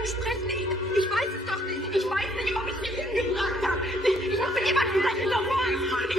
jemanden sprechen. Ich, ich weiß es doch nicht. Ich weiß nicht, ob ich sie hingebracht habe. Ich, ich muss mit jemandem sprechen sofort.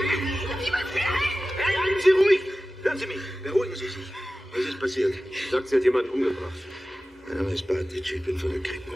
Ich muss mir helfen. Bleiben Sie ruhig! Hören Sie mich, beruhigen Sie sich. Was ist passiert? Sagt, sie hat jemanden umgebracht. Mein Name ist Bartic, ich bin von der Kripo.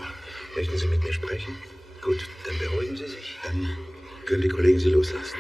Möchten Sie mit mir sprechen? Gut, dann beruhigen Sie sich. Dann können die Kollegen Sie loslassen.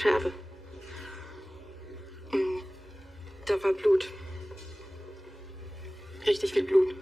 Scherbe. Und da war Blut. Richtig viel Blut.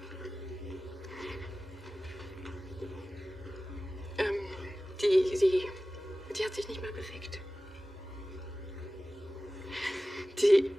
Ähm, die, sie, die hat sich nicht mehr bewegt. Die,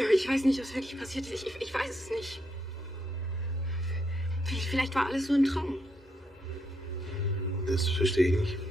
äh, ich weiß nicht, was wirklich passiert ist. Ich, ich weiß es nicht. Vielleicht war alles so ein Traum. Das verstehe ich nicht.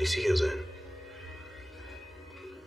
Nicht sicher sein?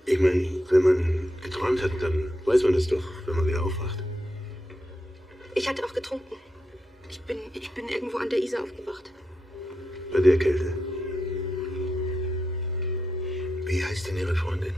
Ich meine, wenn man geträumt hat, dann weiß man das doch, wenn man wieder aufwacht. Ich hatte auch getrunken. Ich bin, ich bin irgendwo an der Isar aufgewacht. Bei der Kälte. Wie heißt denn Ihre Freundin?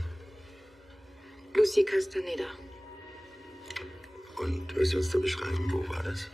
Lucy Castaneda. Und willst du uns da beschreiben, wo war das?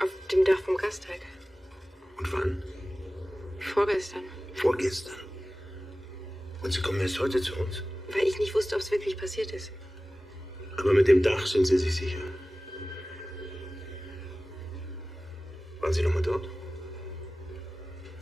Auf dem Dach vom Gasteig. Und wann? Vorgestern. Vorgestern. Und Sie kommen erst heute zu uns? Weil ich nicht wusste, ob es wirklich passiert ist. Aber mit dem Dach sind Sie sich sicher. Waren Sie noch mal dort?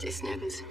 Die ist nirgends.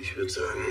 Ich würde sagen,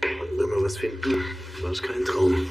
wenn wir was finden, war es kein Traum.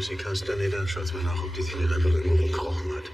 Also, Lucy Castaneda, schaut mal nach, ob die sich nicht einfach irgendwo gekrochen hat.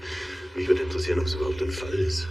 Mich würde interessieren, ob es überhaupt ein Fall ist.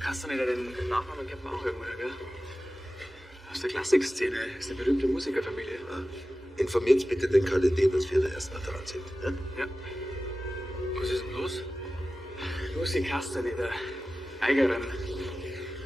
Castaneda, den Nachnamen kennt man auch irgendwoher, gell? Aus der Klassikszene. Ist eine berühmte Musikerfamilie. Informiert bitte den KDD, dass wir da erstmal dran sind. Ja? Ja. Was ist denn los? Lucy Castaneda, Geigerin,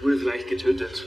wurde vielleicht getötet.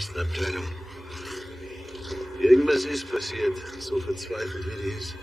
Die Vermisstenabteilung. Irgendwas ist passiert, so verzweifelt wie die ist.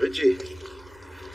Richie,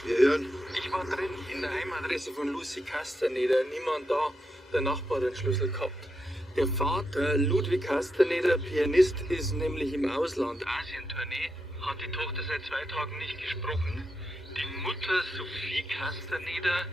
wir hören. Ich war drin in der Heimadresse von Lucy Castaneda. Niemand da. Der Nachbar hat den Schlüssel gehabt. Der Vater, Ludwig Castaneda, Pianist, ist nämlich im Ausland. Asientournee. Hat die Tochter seit zwei Tagen nicht gesprochen. Die Mutter, Sophie Castaneda,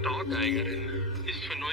Stargeigerin.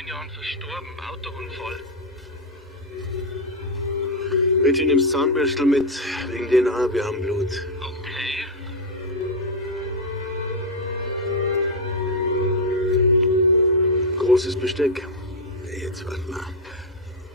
Neun Jahren verstorben, Autounfall. Richie, nimmst Zahnbürstel mit, wegen DNA, wir haben Blut. Okay. Großes Besteck. Nee, jetzt warte mal.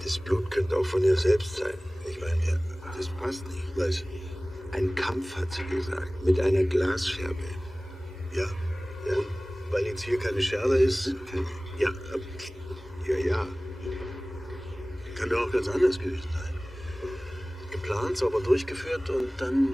Das Blut könnte auch von ihr selbst sein. Ich meine, ja, das passt nicht. Was? Ein Kampf, hat sie gesagt, mit einer Glasscherbe. Ja, ja. Und weil jetzt hier keine Scherbe ist, keine, ja, ganz anders gewesen sein. Geplant, sauber durchgeführt und dann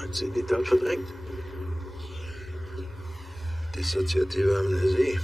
hat sie die Tat verdrängt. Dissoziative Amnesie.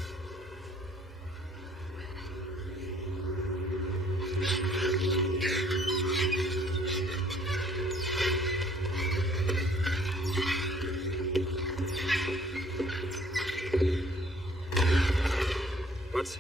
Was?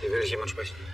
Hier will ich jemand sprechen.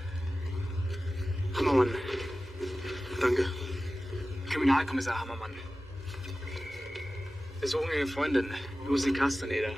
Ihre Freundin, Lucy Castaneda.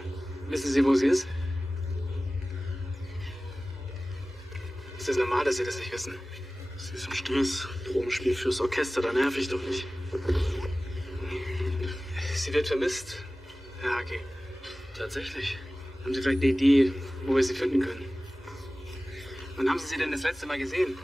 Wissen Sie, wo sie ist? Ist das normal, dass Sie das nicht wissen? Sie ist im Stress. Probenspiel fürs Orchester, da nerv ich doch nicht. Sie wird vermisst. Ja, okay. Tatsächlich. Haben Sie vielleicht eine Idee, wo wir sie finden können? Wann haben Sie sie denn das letzte Mal gesehen?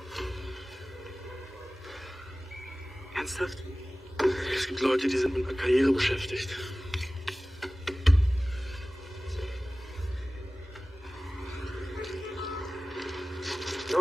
Ernsthaft? Es gibt Leute, die sind mit einer Karriere beschäftigt.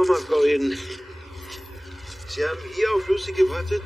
Nochmal, Frau Eden. Sie haben hier auf Lucy gewartet?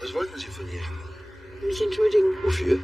Was wollten Sie von ihr? Mich entschuldigen, Wofür?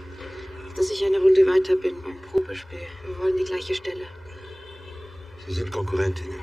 dass ich eine Runde weiter bin beim Probespiel. Wir wollen die gleiche Stelle. Sie sind Konkurrentinnen.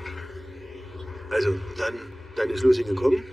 Also, dann, dann ist Lucy gekommen?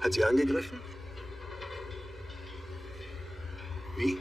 Hat sie angegriffen? Wie?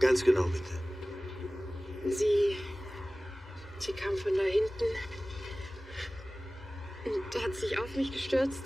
Ganz genau, bitte. Sie. Sie kam von da hinten. Und hat sich auf mich gestürzt.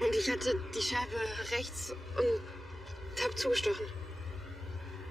Und ich hatte die Scheibe rechts und hab zugestochen.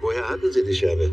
Woher hatten Sie die Scherbe?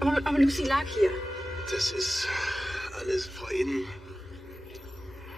Aber, aber Lucy lag hier. Das ist alles, Frau Eden.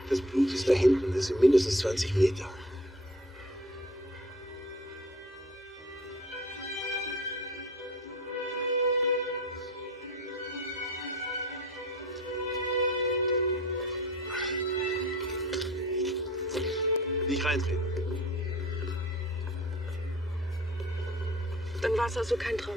Das Blut ist da hinten. Das sind mindestens 20 Meter. Es also kein Traum.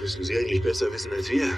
Müssen Sie eigentlich besser wissen als wir.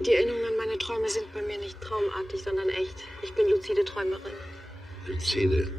Die Erinnerungen an meine Träume sind bei mir nicht traumartig, sondern echt. Ich bin luzide Träumerin. Lucide.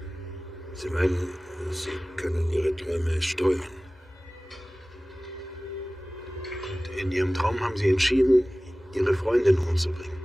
Sie meinen, Sie können Ihre Träume steuern. Und in Ihrem Traum haben Sie entschieden, Ihre Freundin umzubringen.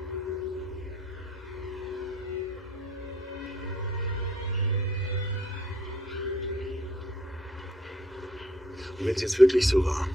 Wenn es jetzt wirklich so war,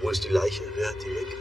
wo ist die Leiche? Wer hat die weg?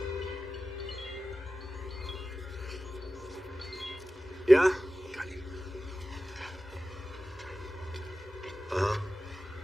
Ja? Kali. Aha.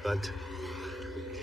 Was?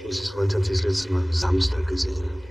Lucis Freund hat sie das letzte Mal am Samstag gesehen.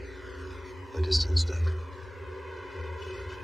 Heute ist Dienstag.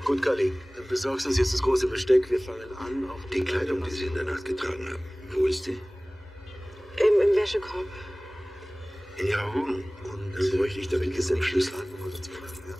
Gut, Kali. Dann besorgst du uns jetzt das große Besteck. Wir fangen an auf die Kleidung, die Sie in der Nacht getragen haben. Wo ist die? Im, im Wäschekorb. In Ihrer Wohnung. Und dann bräuchte ich damit jetzt einen Schlüssel an. Ja.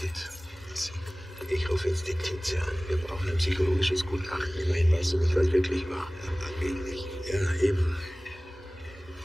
Geht. Ich rufe jetzt die Tize an. Wir brauchen ein psychologisches Gutachten. Immerhin weißt du nicht, was wirklich war. Ja, angeblich. Ja, eben.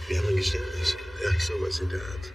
Wir haben ein Geständnis. Ja, sowas in der Art.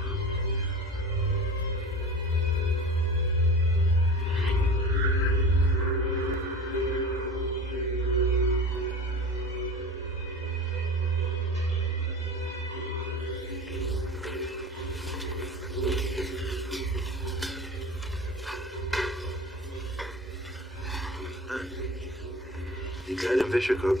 Bishop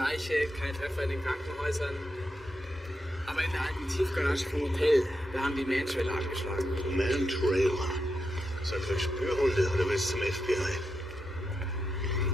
Leiche, kein Treffer in den Krankenhäusern. Aber in der alten Tiefgarage vom Hotel, da haben die Man-Trailer angeschlagen. Man Trailer. Seid ihr Spürhunde oder willst zum FBI?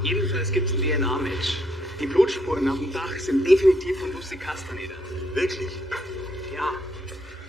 Jedenfalls gibt es ein DNA-Match. Die Blutspuren auf dem Dach sind definitiv von Lucy Castaneda. Wirklich? Ja.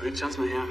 Und jetzt schau's mal her.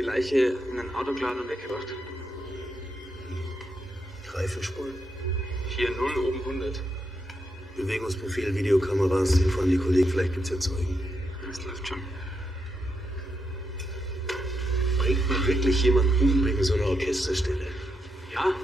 Die Leiche in ein Auto geladen und weggebracht. Reifenspuren? Hier 0, oben 100. Bewegungsprofil, Videokameras, Info an die Kollegen, vielleicht gibt's ja Zeugen. Das läuft schon. Bringt man wirklich jemanden um wegen so einer Orchesterstelle? Ja.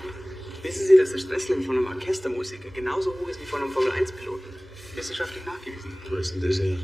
Wissen Sie, dass das Stresslevel von einem Orchestermusiker genauso hoch ist wie von einem Formel-1-Piloten? Wissenschaftlich nachgewiesen. Wo ist denn das her?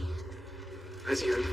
Weiß ich halt.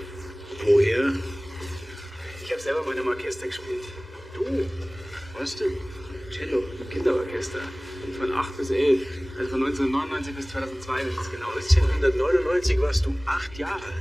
1999 bis 2002, wenn es genau ist. 1999 warst du acht Jahre.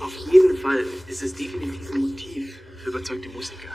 Auf jeden Fall ist es definitiv ein Motiv für überzeugte Musiker.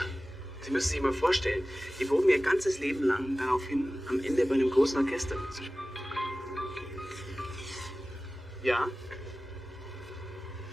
Sie müssen sich mal vorstellen, die proben ihr ganzes Leben lang darauf hin, am Ende bei einem großen Orchester mitzuspielen. Ja?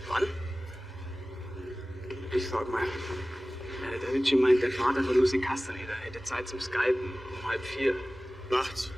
Wann? Ich frag mal. Der Ritchie meint, der Vater von Lucy Castaneda hätte Zeit zum Skypen um halb vier. Nachts.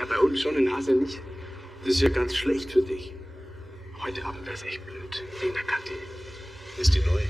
Ja, bei uns schon, in Asien nicht. Das ist ja ganz schlecht für dich. Heute Abend wär's echt blöd, wegen der Kathi. Ist die neu?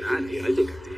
Nein, die alte Kathi.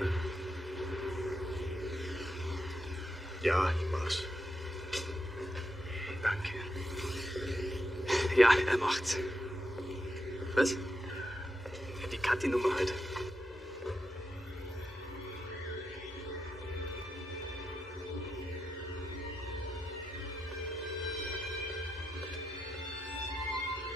Ja, ich mach's. Danke. Ja, er macht's. Was? Die Kathi-Nummer halt.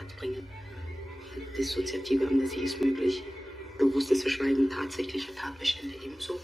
Tat bringen. Dissoziative Amnesie ist möglich. Bewusstes Verschweigen tatsächlicher Tatbestände ebenso.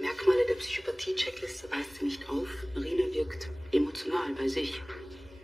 Merkmale der Psychopathie-Checkliste weist sie nicht auf. Marina wirkt emotional bei sich.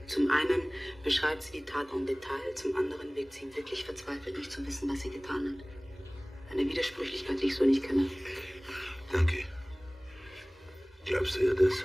Zum einen beschreibt sie die Tat en Detail, zum anderen wirkt sie wirklich verzweifelt, nicht zu wissen, was sie getan hat. Eine Widersprüchlichkeit, die ich so nicht kenne. Danke. Glaubst du ihr das?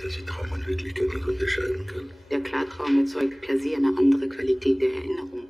Dass sie Traum und Wirklichkeit nicht unterscheiden kann? Der Klartraum erzeugt per se eine andere Qualität der Erinnerung.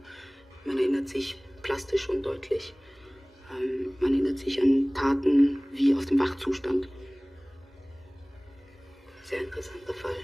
Man erinnert sich plastisch und deutlich. Ähm, man erinnert sich an Taten wie aus dem Wachzustand. Sehr interessanter Fall.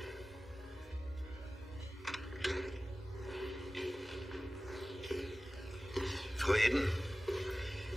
Frau Eden,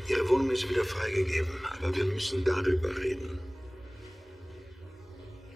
Ihre Wohnung ist wieder freigegeben, aber wir müssen darüber reden.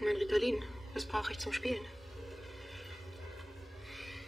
Mein Ritalin, das brauche ich zum Spielen.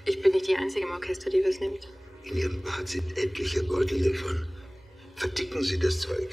Ich bin nicht die Einzige im Orchester, die was nimmt. In Ihrem Bad sind etliche Beutel davon. Verdicken Sie das Zeug.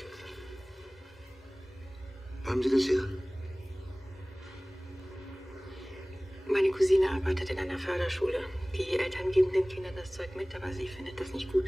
Haben Sie das hier? Meine Cousine arbeitet in einer Förderschule. Die Eltern geben den Kindern das Zeug mit, aber sie findet das nicht gut.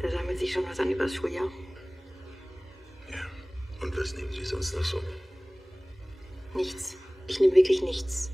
Da sammelt sich schon was an übers Schuljahr. Ja. Und was nehmen Sie sonst noch so? Nichts. Ich nehme wirklich nichts.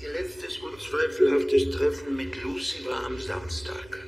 Ihr letztes unzweifelhaftes Treffen mit Lucy war am Samstag.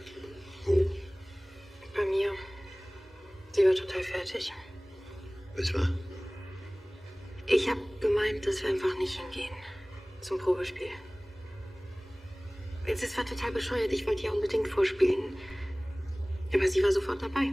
Wo? Bei mir. Sie war total fertig. Was war? Ich habe gemeint, dass wir einfach nicht hingehen. Zum Probespiel. Es war total bescheuert. Ich wollte ja unbedingt vorspielen. Aber sie war sofort dabei.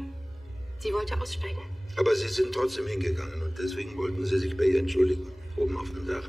Sie wollte aussteigen. Aber Sie sind trotzdem hingegangen und deswegen wollten Sie sich bei ihr entschuldigen. Oben auf dem Dach.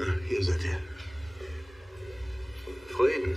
Ah, hier seid ihr. Frau Eden,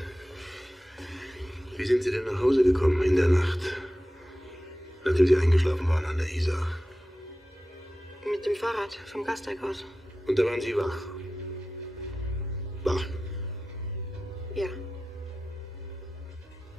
wie sind Sie denn nach Hause gekommen in der Nacht? Nachdem Sie eingeschlafen waren an der Isar. Mit dem Fahrrad vom Gasteig aus. Und da waren Sie wach. Wach. Ja.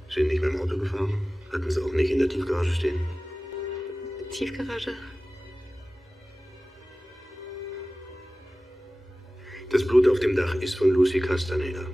Sind nicht mit dem Auto gefahren? Hatten Sie auch nicht in der Tiefgarage stehen? Tiefgarage. Das Blut auf dem Dach ist von Lucy Castaneda.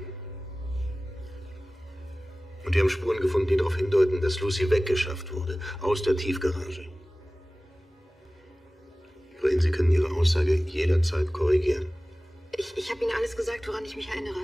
Und wir haben Spuren gefunden, die darauf hindeuten, dass Lucy weggeschafft wurde. Aus der Tiefgarage. Vorhin, Sie können Ihre Aussage jederzeit korrigieren. Ich, ich habe Ihnen alles gesagt, woran ich mich erinnere.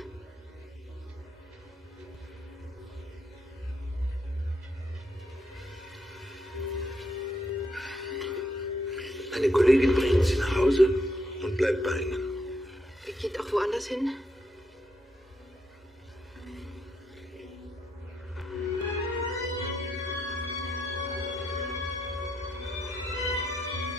Eine Kollegin bringt Sie nach Hause und bleibt bei Ihnen. Geht auch woanders hin?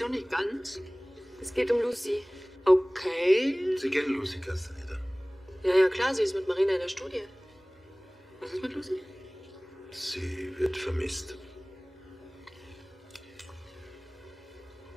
Situation nicht ganz. Es geht um Lucy. Okay. Sie kennen Lucy Castaneda. Ja, ja, klar, sie ist mit Marina in der Studie. Was ist mit Lucy? Sie wird vermisst.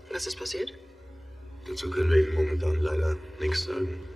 Was ist passiert? Dazu können wir Ihnen momentan leider nichts sagen.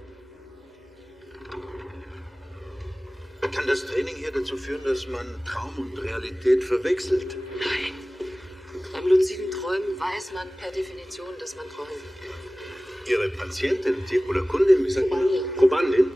Kann das Training hier dazu führen, dass man Traum und Realität verwechselt? Nein. Beim luziden Träumen weiß man per Definition, dass man träumt. Ihre Patientin die, oder Kundin, wie sagt man? Probandin.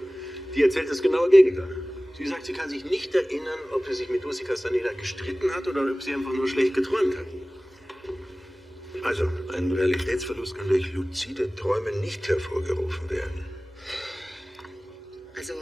Die erzählt das genaue Gegenteil. Sie sagt, sie kann sich nicht erinnern, ob sie sich mit Lucy Castaneda gestritten hat oder ob sie einfach nur schlecht geträumt hat. Also, ein Realitätsverlust kann durch luzide Träume nicht hervorgerufen werden. Also,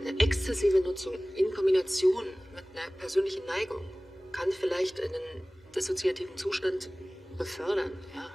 eine exzessive Nutzung in Kombination mit einer persönlichen Neigung kann vielleicht einen dissoziativen Zustand befördern, ja.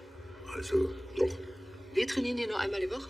Also, doch. Wir trainieren hier nur einmal die Woche.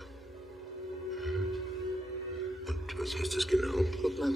Und was heißt das genau? Guck mal.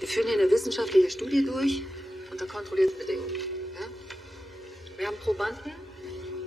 Wir führen hier eine wissenschaftliche Studie durch unter kontrollierten Bedingungen. Ja? Wir haben Probanden,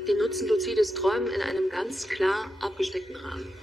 die nutzen luzides Träumen in einem ganz klar abgesteckten Rahmen.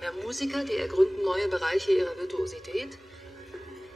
Wir haben Musiker, die ergründen neue Bereiche ihrer Virtuosität.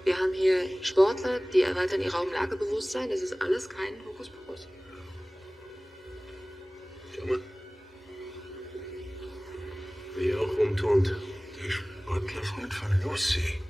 Wir haben hier Sportler, die erweitern ihr Raumlagebewusstsein. Das ist alles kein Mal. Wie auch rumturnt. Der Sportlerfreund von Lucy.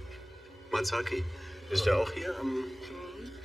Matsaki. Ist er auch hier am.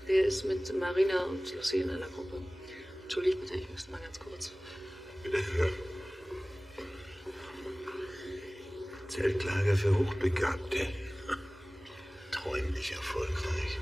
Der ist mit Marina und Lucy in einer Gruppe. Entschuldigt bitte, ich muss mal ganz kurz. Zeltlager für Hochbegabte. Träumlich erfolgreich.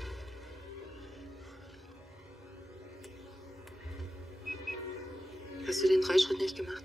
Hast du den Dreischritt nicht gemacht?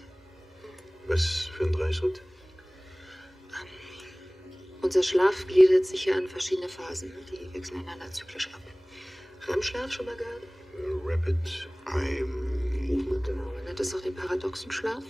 Was für ein Dreischritt? Unser Schlaf gliedert sich hier an verschiedene Phasen. Die wechseln einander zyklisch ab. REM-Schlaf schon mal gehört? Rapid Eye Movement. Genau, man nennt das auch den paradoxen Schlaf.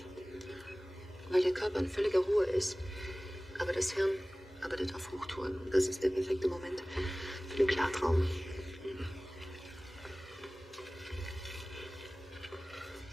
Weil der Körper in völliger Ruhe ist. Aber das Hirn arbeitet auf Hochtouren. Und das ist der perfekte Moment für den Klartraum.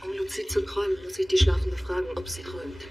Um luzid zu träumen, muss ich die Schlafende fragen, ob sie träumt.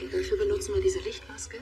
Und dafür benutzen wir diese Lichtmaske,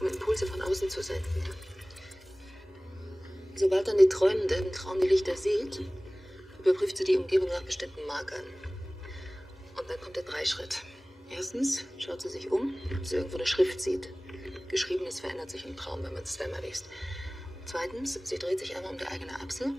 um Impulse von außen zu senden. Sobald dann die Träumende im Traum die Lichter sieht, überprüft sie die Umgebung nach bestimmten Markern. Und dann kommt der Dreischritt. Erstens schaut sie sich um, ob sie irgendwo eine Schrift sieht. Geschriebenes verändert sich im Traum, wenn man es zweimal liest. Zweitens, sie dreht sich einmal um die eigene Achse,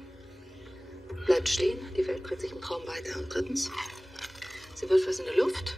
bleibt stehen, die Welt dreht sich im Traum weiter. Und drittens, sie wirft was in die Luft,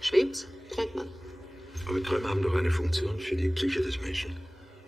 schwebt, träumt man. Aber Träume haben doch eine Funktion für die Psyche des Menschen.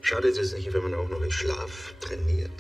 Schadet es nicht, wenn man auch noch im Schlaf trainiert?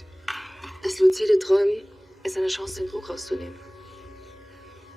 Das luzide Träumen ist eine Chance, den Druck rauszunehmen.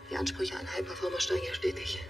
Die Ansprüche an High-Performer steigen ja stetig.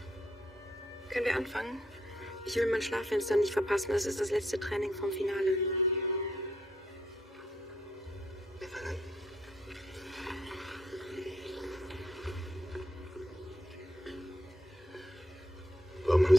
Können wir anfangen? Ich will mein Schlaffenster nicht verpassen. Das ist das letzte Training vom Finale.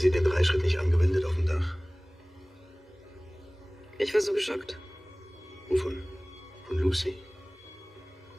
Sie den Dreischritt nicht angewendet auf dem Dach? Ich war so geschockt. Wovon? Von Lucy?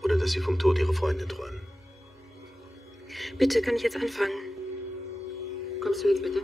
Oder dass Sie vom Tod Ihrer Freundin träumen? Bitte, kann ich jetzt anfangen? Kommst du jetzt bitte?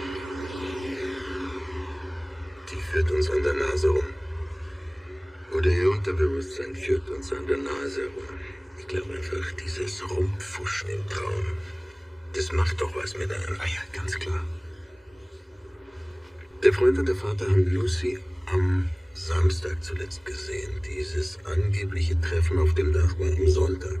Haben Lucy am Samstag zuletzt gesehen. Dieses angebliche Treffen auf dem Dach war am Sonntag.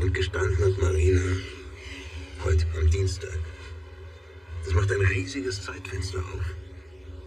Und gestanden hat Marina heute am Dienstag. Das macht ein riesiges Zeitfenster auf.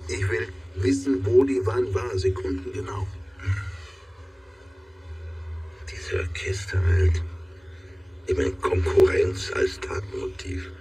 Ich will wissen, wo die wann war, sekundengenau. Diese Orchesterwelt. Ich meine, Konkurrenz als Tatmotiv.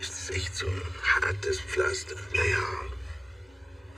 Ist das echt so ein hartes Pflaster? Naja.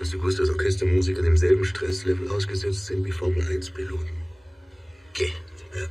Hast du gewusst, dass Orchestermusiker demselben Stresslevel ausgesetzt sind wie Formel-1-Piloten? Geht. Ja.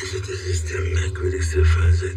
Also das ist der merkwürdigste Fall seit...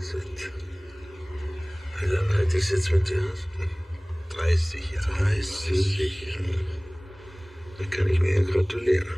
seit... Wie lange halte ich es jetzt mit dir aus? 30 Jahre. 30 Jahre. Da kann ich mir ja gratulieren.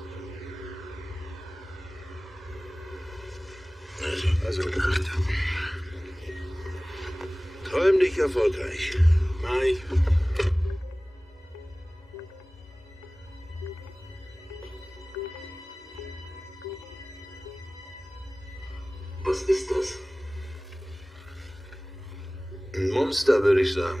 Würde ich sagen.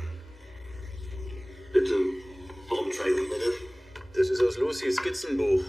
Bitte, warum zeigen Sie mir das? Das ist aus Lucys Skizzenbuch.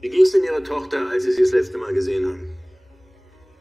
Wie ging es denn Ihrer Tochter, als Sie sie das letzte Mal gesehen haben?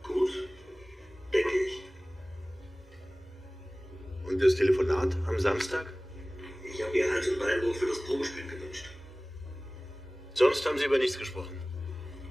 Gut, denke ich. Und das Telefonat am Samstag? Ich habe ihr halt ein Beinbruch für das Probespiel gewünscht. Sonst haben Sie über nichts gesprochen.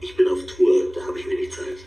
Ich bin auf Tour, da habe ich wenig Zeit.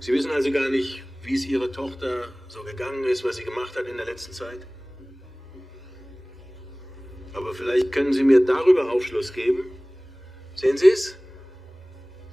Sie wissen also gar nicht, wie es Ihrer Tochter so gegangen ist, was sie gemacht hat in der letzten Zeit? Aber vielleicht können Sie mir darüber Aufschluss geben. Sehen Sie es?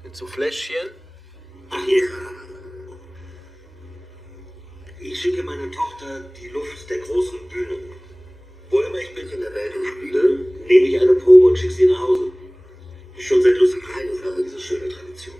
Sind so Fläschchen? Ach ja. Ich schicke meine Tochter die Luft der großen Bühnen. Wo immer ich bin in der Welt und spiele, nehme ich eine Probe und schicke sie nach Hause. Schon seit Lucy klein ist aber diese schöne Tradition.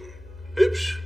Hübsch,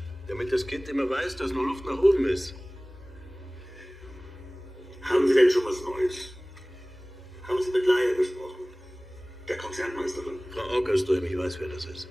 das Kind immer weiß, dass noch Luft nach oben ist. Haben Sie denn schon was Neues? Haben Sie mit Laia gesprochen? Der Konzertmeisterin. Frau Ockerström, ich weiß, wer das ist.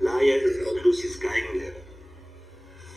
Laia ist auch Lucys Geigenlehrer.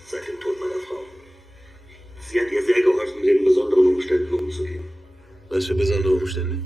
Seit dem Tod meiner Frau. Sie hat ihr sehr geholfen, mit den besonderen Umständen umzugehen. Was für besondere Umstände?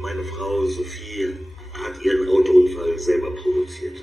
Meine Frau Sophie hat ihren Autounfall selber provoziert.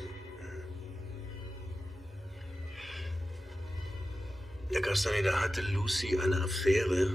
Herr Castaneda, hatte Lucy eine Affäre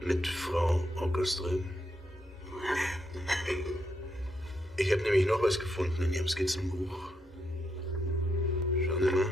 mit Frau Ockerström? Ich habe nämlich noch was gefunden in Ihrem Skizzenbuch. Schauen Sie mal.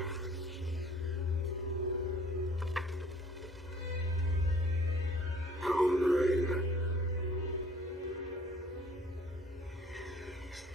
Oh nein.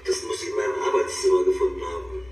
Das muss sie in meinem Arbeitszimmer gefunden haben.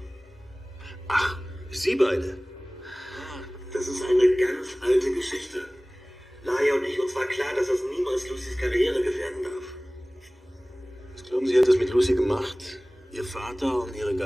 Ach, Sie beide.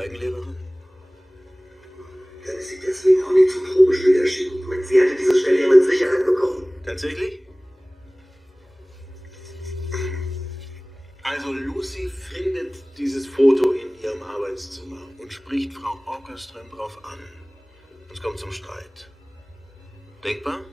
Geigenlehrerin? Dann ist sie deswegen auch nicht zum Probespiel erschienen. Sie hätte diese Stelle ja mit Sicherheit bekommen. Tatsächlich? Also Lucy findet dieses Foto in ihrem Arbeitszimmer und spricht Frau Orkeström drauf an. Es kommt zum Streit. Denkbar?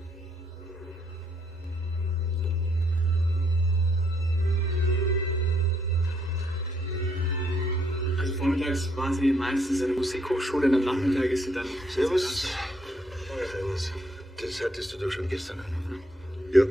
Vormittags waren sie meistens in der Musikhochschule und am Nachmittag ist sie dann. Servus. Ja, servus. Das hattest du doch schon gestern an. Ja.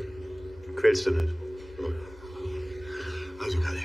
Quälst du nicht? Also, Kalle.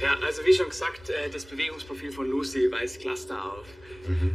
Ja, also wie schon gesagt, äh, das Bewegungsprofil von Lucy weist Cluster auf.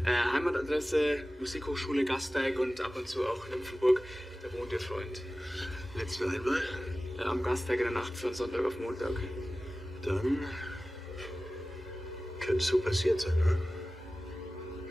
Äh, Heimatadresse, Musikhochschule Gasteig und ab und zu auch Nymphenburg. Da wohnt ihr Freund. Letzte Einwahl. Äh, am Gasteig in der Nacht von Sonntag auf Montag. Dann könnte so passiert sein, ne?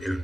Ja.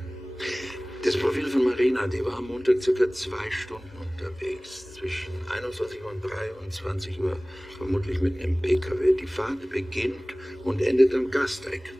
Das Profil von Marina, die war am Montag circa zwei Stunden unterwegs. Zwischen 21 Uhr und 23 Uhr, vermutlich mit einem PKW. Die Fahrt beginnt und endet am Gasteig.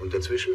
Und dazwischen?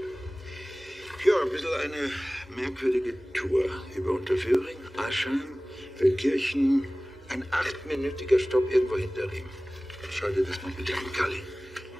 Ja, ein bisschen eine merkwürdige Tour über Unterföhring, Aschheim, Feldkirchen, ein achtminütiger Stopp irgendwo hinter ihm. Schau dir das mal bitte an, Kalli.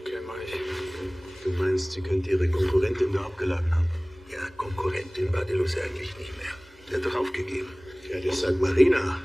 Okay, mach ich. Du meinst, sie könnte ihre Konkurrentin da abgeladen haben? Ja, Konkurrentin war Lucy eigentlich nicht mehr. Der hat doch aufgegeben. Ja, das sagt Marina.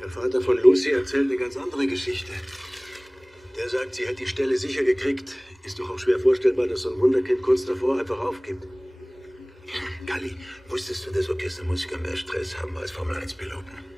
Der Vater von Lucy erzählt eine ganz andere Geschichte. Der sagt, sie hat die Stelle sicher gekriegt. Ist doch auch schwer vorstellbar, dass so ein Wunderkind kurz davor einfach aufgibt. Galli, wusstest du, dass Orchestermusiker mehr Stress haben als Formel-1-Piloten?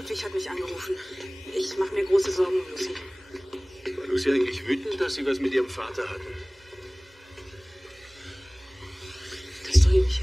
Ludwig hat mich angerufen. Ich mache mir große Sorgen um Lucy. War Lucy eigentlich wütend, dass sie was mit ihrem Vater hatten? Das tue ich nicht.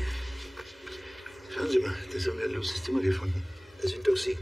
Schauen Sie mal, das haben wir in Lucys Zimmer gefunden. Das sind doch Sie.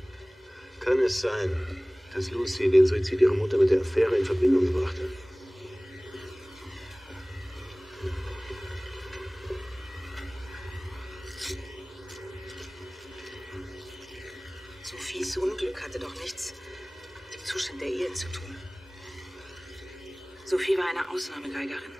Kann es sein, dass Lucy den Suizid ihrer Mutter mit der Affäre in Verbindung gebracht hat? Sophies Unglück hatte doch nichts mit dem Zustand der Ehe zu tun. Sophie war eine Ausnahmegeigerin.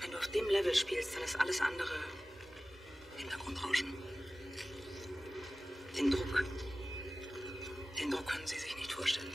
Wenn du auf dem Level spielst, dann ist alles andere Hintergrundrauschen. Den Druck. Den Druck können Sie sich nicht vorstellen.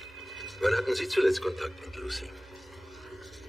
Wann hatten Sie zuletzt Kontakt mit Lucy?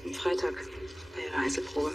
Am Freitag bei ihrer Einzelprobe.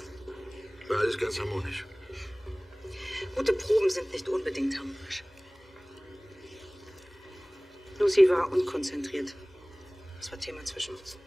War alles ganz harmonisch. Gute Proben sind nicht unbedingt harmonisch. Lucy war unkonzentriert. Das war Thema zwischen uns.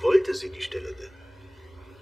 Wollte sie die Stelle denn?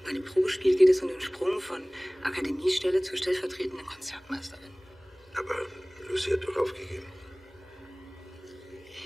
Bei dem Probespiel geht es um den Sprung von Akademiestelle zur stellvertretenden Konzertmeisterin. Aber Lucy hat doch aufgegeben.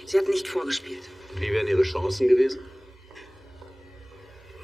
Sie hat nicht vorgespielt. Wie wären Ihre Chancen gewesen?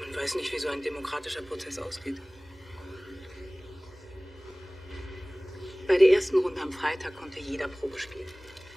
Man weiß nicht, wie so ein demokratischer Prozess ausgeht. Bei der ersten Runde am Freitag konnte jeder Probe spielen.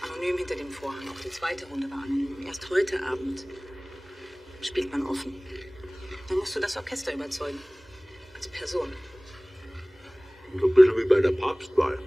Anonym hinter dem Vorhang. Auch die zweite Runde war anonym. Erst heute Abend spielt man offen. Dann musst du das Orchester überzeugen. Als Person. So ein bisschen wie bei der Papstwahl.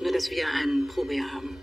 Nur, dass wir ein Probejahr haben.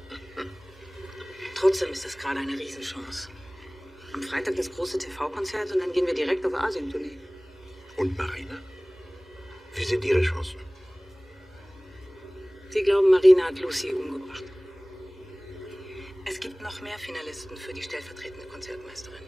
Trotzdem ist das gerade eine Riesenchance. Am Freitag das große TV-Konzert und dann gehen wir direkt auf Asien-Tournee. Und Marina? Wie sind Ihre Chancen? Sie glauben, Marina hat Lucy umgebracht. Es gibt noch mehr Finalisten für die stellvertretende Konzertmeisterin.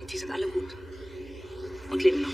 Und die sind alle gut. Und leben noch.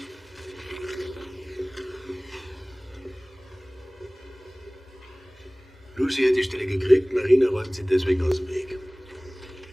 Lucy hat die Stelle gekriegt, Marina räumt sie deswegen aus dem Weg.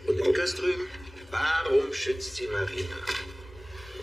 Und Ockerström, warum schützt sie Marina?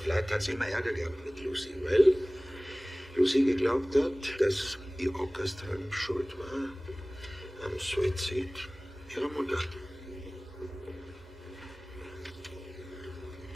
Vielleicht hat sie immer Ärger gehabt mit Lucy, weil Lucy geglaubt hat, dass ihr Ockerström schuld war am Suizid ihrer Mutter.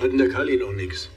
Hatten der Kali noch nichts?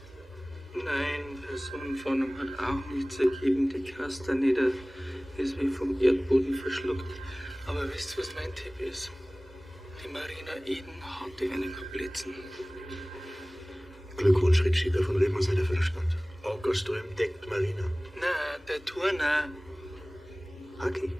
Nein, der Sohn von ihm hat auch nichts ergeben. Die Kastaneder ist wie vom Erdboden verschluckt. Aber wisst ihr, was mein Tipp ist? Die Marina Eden hatte einen Blitzen. Glückwunsch, Ritchie, davon reden wir seit der Viertelstunde. Ockerström deckt Marina. Na, der Turner Aki,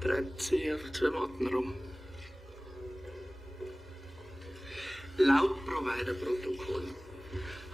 treibt sie auf zwei Matten rum. Laut Provider-Protokoll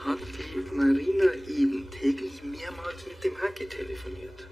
hat die Marina Eden täglich mehrmals mit dem Haki telefoniert.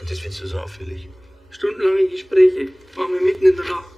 und das findest du so auffällig. Stundenlange Gespräche, waren wir mitten in der Nacht.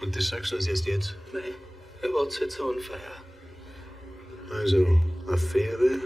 Und das sagst du uns erst jetzt? Nein, er war jetzt on fire. Also, Affäre,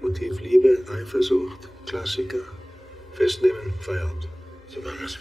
Motiv Liebe, Eifersucht, Klassiker, Festnehmen, Feierabend. So machen wir's.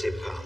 Diazepam.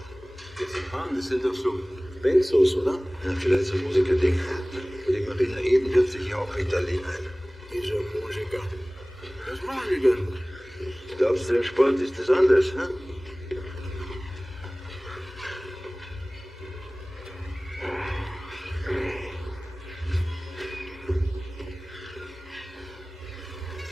Diazepam, das sind doch so Benzos, oder? Ja, vielleicht so Musikerding. Die Marina Eden hört sich ja auch Ritalin ein. Dieser Musiker. Was machen die denn? Glaubst du, im Sport ist das anders,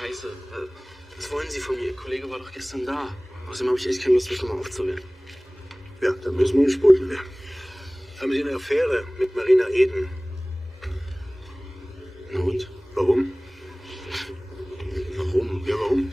Scheiße. Äh, was wollen Sie von mir? Ihr Kollege war doch gestern da. Außerdem habe ich echt keine Lust, mich nochmal aufzuwehren. Ja, dann müssen wir gesprochen werden. Haben Sie eine Affäre mit Marina Eden? Na und? Warum? Warum? Ja, warum?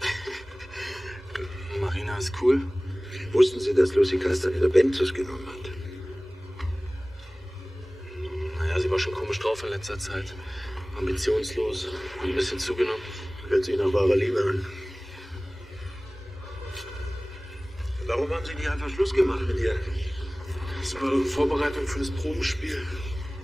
Marina ist cool. Wussten Sie, dass Lucy Kastner ihre Benzos genommen hat? Naja, sie war schon komisch drauf in letzter Zeit. Ambitionslos, ein bisschen zugenommen. Hört sich nach wahrer Liebe an. Warum haben Sie nicht einfach Schluss gemacht mit ihr? Das war doch Vorbereitung für das Probenspiel.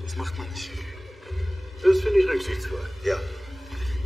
Das macht man nicht. Das finde ich rücksichtsvoll. Ja.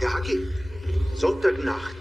Herr Hacki, Sonntagnacht.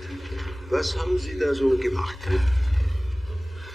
Was haben Sie da so gemacht?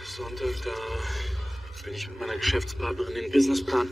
Sonntag, da bin ich mit meiner Geschäftspartnerin den Businessplan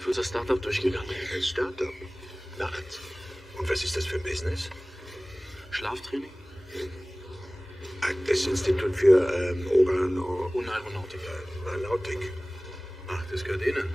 für unser Startup durchgegangen. Ein Startup? Nachts. Und was ist das für ein Business? Schlaftraining? Ah, Das Institut für ähm, Oran... Und Aeronautik. Aeronautik. Ach, das gehört Ihnen.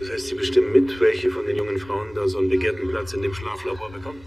Das heißt, Sie bestimmen mit, welche von den jungen Frauen da so einen begehrten Platz in dem Schlaflabor bekommen?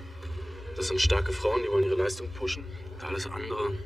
Das sind starke Frauen, die wollen ihre Leistung pushen. Alles andere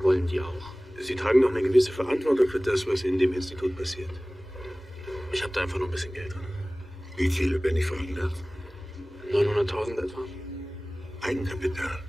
wollen die auch. Sie tragen doch eine gewisse Verantwortung für das, was in dem Institut passiert. Ich habe da einfach nur ein bisschen Geld drin. Wie viel, wenn ich fragen darf? 900.000 etwa. Eigenkapital.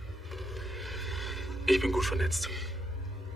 Ich bin gut vernetzt.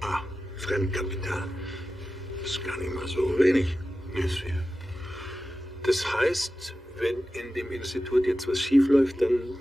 Ah, Fremdkapital. Das ist gar nicht mal so wenig. Ist viel. Das heißt, wenn in dem Institut jetzt was schief läuft, dann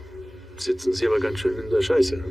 sitzen Sie aber ganz schön in der Scheiße.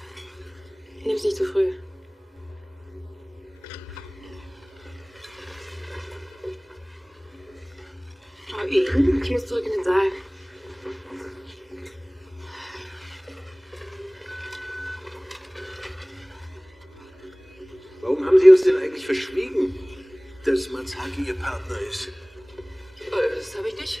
Matsaki Ihr Partner ist? Äh, Das habe ich nicht.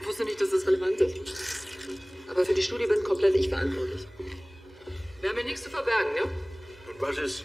Ich wusste nicht, dass das relevant ist. Aber für die Studie bin komplett ich verantwortlich. Wir haben hier nichts zu verbergen, ja? Und was ist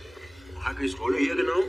Hakis Rolle hier genau?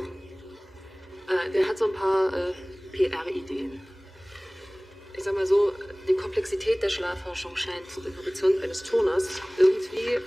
Äh, der hat so ein paar äh, PR-Ideen. Ich sag mal so, die Komplexität der Schlafforschung scheint den Horizont eines Toners irgendwie äh,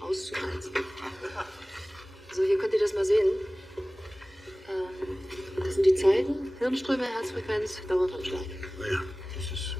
auszureizen. Also hier könnt ihr das mal sehen. Zeiten, Hirnströme, Herzfrequenz, Dauertramschlag. Naja, das ist.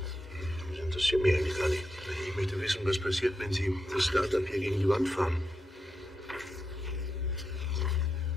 Das interessiert mich eigentlich gar nicht. Ich möchte wissen, was passiert, wenn Sie das Startup hier gegen die Wand fahren.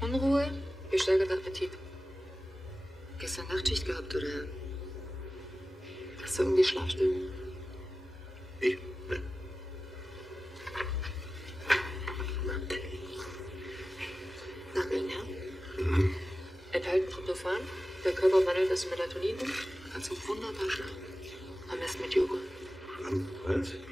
Unruhe, gesteigerter Appetit. Gestern Nachtschicht gehabt oder hast du irgendwie Schlafstörungen?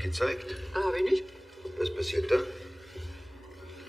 Nicht gezeigt. Ah, hab ich nicht? Was passiert da?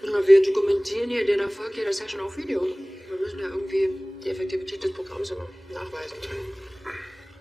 Na, wir dokumentieren hier den Erfolg jeder Session auf Video. Wir müssen ja irgendwie die Effektivität des Programms immer nachweisen.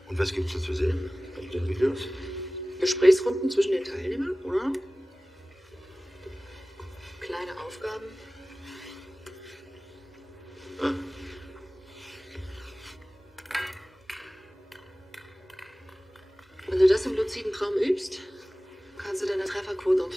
Und was gibt's da zu sehen? Auf den Videos?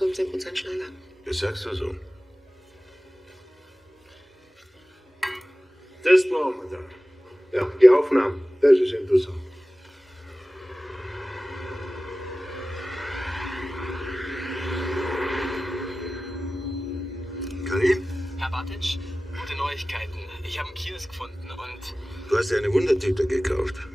Um 15% steigern. Das sagst du so.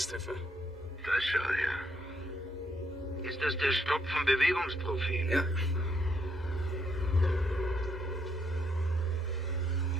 Glückstreffer. Das schau ja. Ist das der Stopp vom Bewegungsprofil? Ja.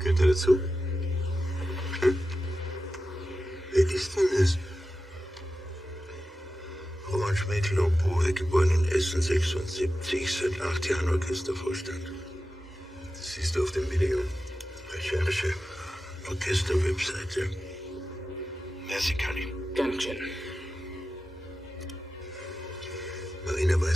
Gehört er dazu? Hm? Wer ist denn das? Roman Schmidt-Loboe, geboren in Essen 76, seit acht Jahren Orchestervorstand. Das siehst du auf dem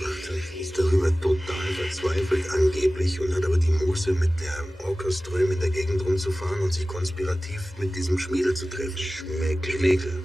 Hat. Ist darüber total verzweifelt, angeblich, und hat aber die Muße, mit der Orcheström in der Gegend rumzufahren und sich konspirativ mit diesem Schmiedel zu treffen. Schmecklegel.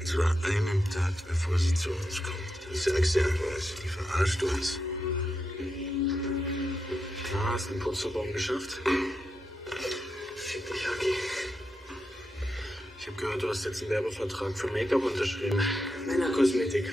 Und zwar einen Tag, bevor sie zu uns kommt. Ich sag's dir, was, die verarscht uns. Na, hast du den Purzelbaum geschafft? Fick dich, Haki. Ich habe gehört, du hast jetzt einen Werbevertrag für Make-up unterschrieben. Männerkosmetik.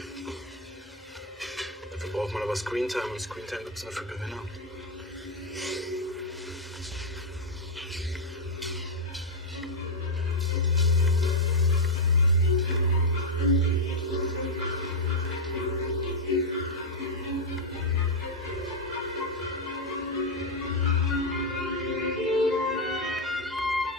Braucht man aber Screentime und Screentime gibt's nur für Gewinner.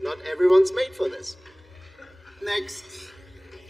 Not everyone's made for this. Next.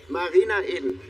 Marina Eden,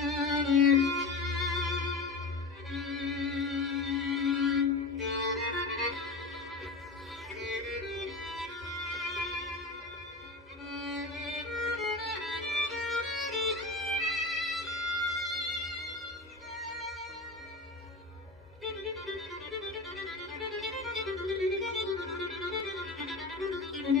Also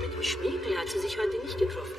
mit dem Schmiegel hat sie sich heute nicht getroffen.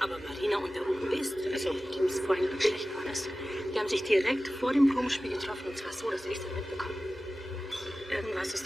Aber Marina und der Hugo ist, also dem ist vorhin schlecht war das. Die haben sich direkt vor dem Probenspiel getroffen und zwar so, dass ich es dann mitbekomme.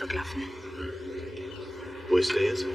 Gelaufen. Wo ist der jetzt?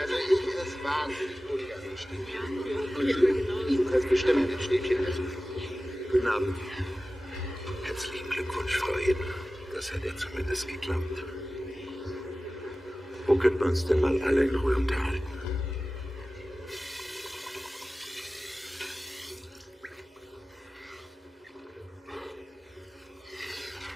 Also ich ist wahnsinnig ungarn Stäbchen. Du kannst bestimmt ein Stäbchen essen. Guten Abend. Herzlichen Glückwunsch, Frau Eden. Das hat ja zumindest geklappt. Wo könnten wir uns denn mal alle in Ruhe unterhalten?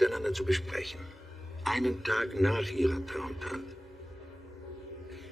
Miteinander zu besprechen? Einen Tag nach Ihrer Traumtat.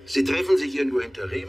Sie treffen sich irgendwo hinter Rehm,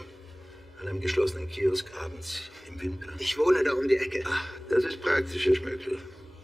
an einem geschlossenen Kiosk abends im Winter. Ich wohne da um die Ecke. Ach, das ist praktisch, Herr Schmöckel.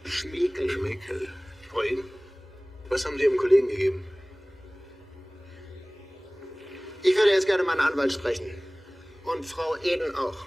Schmiekel. Schmöckel. Frau Eden, was haben Sie Ihrem Kollegen gegeben? Ich würde jetzt gerne meinen Anwalt sprechen. Und Frau Eden auch.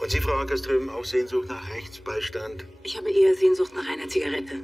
Und Sie, Frau Ackerström, auch Sehnsucht nach Rechtsbeistand? Ich habe eher Sehnsucht nach einer Zigarette.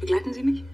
Begleiten Sie mich?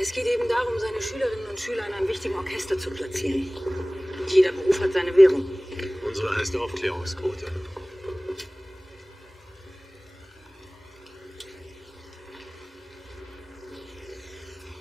Es geht eben darum, seine Schülerinnen und Schüler in einem wichtigen Orchester zu platzieren. Jeder Beruf hat seine Währung. Unsere heißt Aufklärungsquote.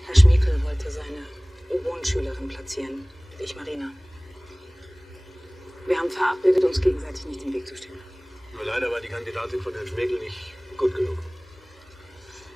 Herr Schmiekel wollte seine Oboen-Schülerin platzieren. Ich, Marina. Wir haben verabredet, uns gegenseitig nicht im Weg zu stehen. Nur leider war die Kandidatin von Herrn Schmegel nicht gut genug.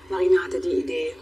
Marina hatte die Idee,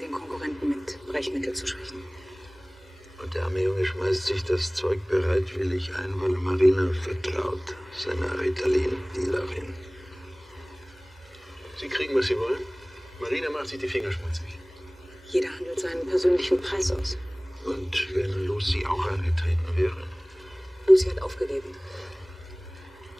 den Konkurrenten mit Brechmittel zu schwächen. Und der arme Junge schmeißt sich das Zeug bereitwillig ein, weil er Marina vertraut, seiner Ritalin-Dealerin. Sie kriegen, was Sie wollen. Marina macht sich die Finger schmutzig. Jeder handelt seinen persönlichen Preis aus. Und wenn Lucy auch angetreten wäre? Lucy hat aufgegeben.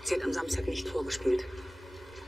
Sie hat am Samstag nicht vorgespielt.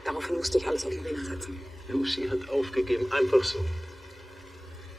Daraufhin musste ich alles auf Marina setzen. Lucy hat aufgegeben, einfach so.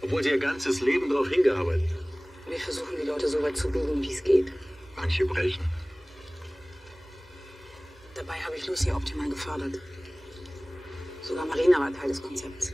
Obwohl sie ihr ganzes Leben darauf hingearbeitet hat. Wir versuchen, die Leute so weit zu biegen, wie es geht. Manche brechen. Dabei habe ich Lucy optimal gefördert. Sogar Marina war Teil des Konzepts.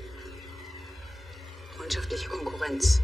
Freundschaftliche Konkurrenz.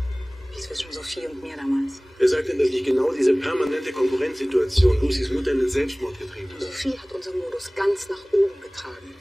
Zwischen Sophie und mir damals. Wer sagt denn, dass nicht genau diese permanente Konkurrenzsituation Lucys Mutter in den Selbstmord getrieben hat? Sophie hat unseren Modus ganz nach oben getragen.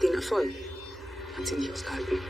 Den Erfolg hat sie nicht ausgehalten.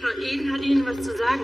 Frau Eden hat Ihnen was zu sagen.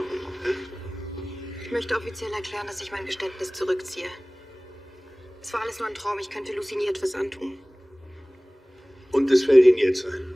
Ich möchte offiziell erklären, dass ich mein Geständnis zurückziehe. Es war alles nur ein Traum. Ich könnte Lucy nie etwas antun. Und es fällt Ihnen jetzt ein.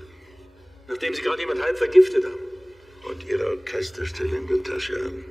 Nachdem Sie gerade jemand halb vergiftet haben. Und Ihre Orchesterstelle in der Tasche haben.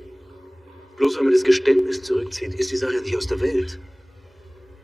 Bloß weil man das Geständnis zurückzieht, ist die Sache nicht aus der Welt.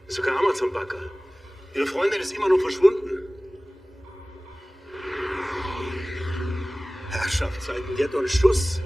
Ist sogar Amazon-Backer. Ihre Freundin ist immer noch verschwunden. Herrschaftszeiten, die hat doch einen Schuss.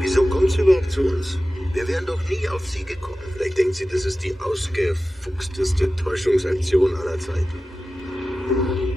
Wieso kommt sie überhaupt zu uns? Wir wären doch nie auf sie gekommen. Vielleicht denkt sie, das ist die ausgefuchsteste Täuschungsaktion aller Zeiten.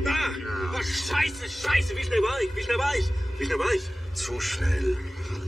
Ah! Oh, scheiße, scheiße! Wie schnell war ich? Wie schnell war ich? Wie schnell war ich? Zu schnell.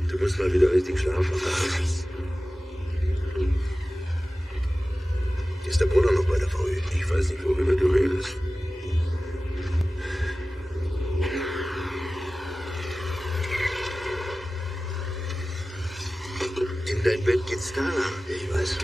Du musst mal wieder richtig schlafen. Ist der Bruder noch bei der Frau? Ich weiß nicht, worüber du redest. Dein Bett geht's da lang. Ich weiß.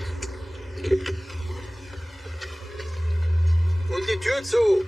Und die Tür zu.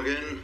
Morgen.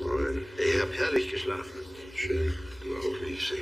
Morgen. Ich habe herrlich geschlafen. Schön. Du auch, wie ich sehe.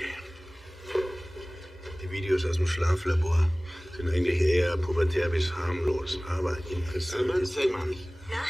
Die Videos aus dem Schlaflabor sind eigentlich eher pubertär bis harmlos, aber interessant. Aber zeig mal. Na,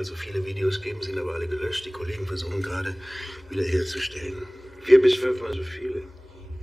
fünfmal so viele Videos geben, sind aber alle gelöscht. Die Kollegen versuchen gerade wiederherzustellen. Vier bis fünfmal so viele.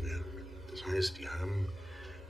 Ja. Das heißt, die haben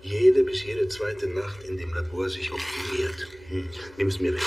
jede bis jede zweite Nacht in dem Labor sich optimiert. Hm. Nimm's mir weg.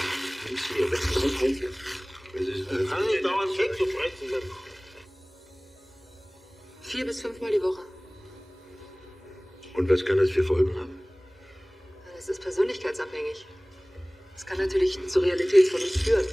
Nimm's mir weg. Es ist äh, Kann nicht dauernd. Vier bis fünfmal die Woche. Und was kann das für Folgen haben? Das ist persönlichkeitsabhängig. Es kann natürlich zu Realitätsverlust führen.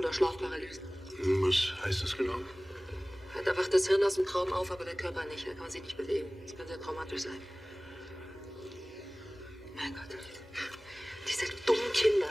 Oder Schlafparalysen. Was heißt das genau? Da wacht das Hirn aus dem Traum auf, aber der Körper nicht. Da kann man sich nicht bewegen. Das kann sehr traumatisch sein. Mein Gott. Diese dummen Kinder.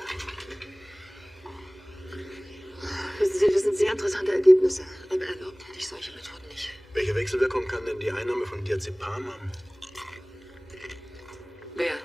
Wissen Sie, das sind sehr interessante Ergebnisse. Aber erlaubt hätte ich solche Methoden nicht. Welche Wechselwirkung kann denn die Einnahme von Diazepam haben? Wer?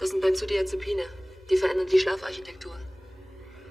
Das sind Benzodiazepine. Die verändern die Schlafarchitektur.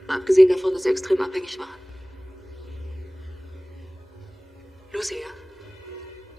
Mal abgesehen davon, dass sie extrem abhängig waren. Lucy, ja?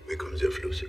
Wie kommen Sie auf Lucy?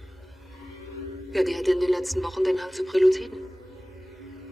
Ja, die hatte in den letzten Wochen den Hang zu Präludiden.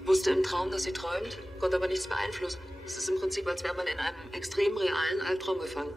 Wusste im Traum, dass sie träumt, konnte aber nichts beeinflussen. Es ist im Prinzip, als wäre man in einem extrem realen Albtraum gefangen.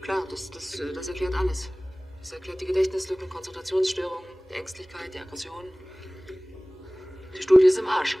Klar, das, das, äh, das erklärt alles. Das erklärt die Gedächtnislücken, Konzentrationsstörungen, die Ängstlichkeit, die Aggression. Die Studie ist im Arsch.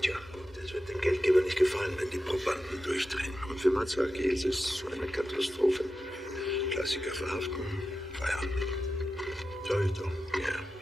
Tja, das wird dem Geldgeber nicht gefallen, wenn die Probanden durchdrehen. Und für Matzaki ist es so eine Katastrophe. Klassiker verhaften, Feierabend. Sorry, doch. Ja.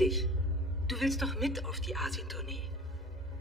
Dich. Du willst doch mit auf die Asientournee.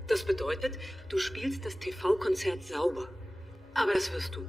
Das bedeutet, du spielst das TV-Konzert sauber. Aber das wirst du.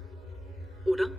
Oder?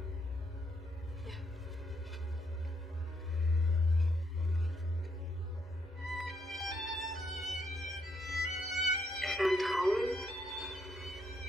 Es war ein Traum.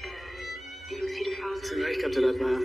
Äh, die lucide Phase. Haben recht Herr Leitmeier.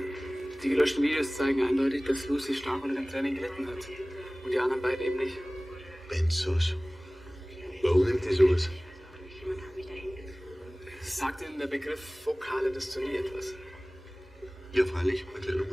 Die gelöschten Videos zeigen eindeutig, dass Lucy stark unter dem Training gelitten hat. Und die anderen beiden eben nicht. Benzos. Warum nimmt die sowas? Sagt Ihnen der Begriff vokale Dystonie etwas? Ja, freilich. Erklärung.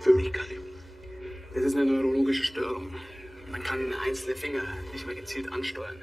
Für mich kann ich. Das ist eine neurologische Störung. Man kann einzelne Finger nicht mehr gezielt ansteuern.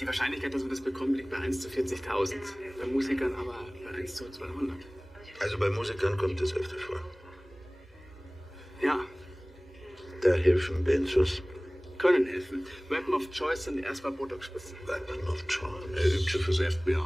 Die Wahrscheinlichkeit, dass man das bekommt, liegt bei 1 zu 40.000. Bei Musikern aber bei 1 zu 200. Also bei Musikern kommt es öfter vor. Ja, Da helfen Benzos. Können helfen. Weapon of Choice sind erstmal Botox-Spritzen. Weapon of Choice. Er übt schon fürs FBI.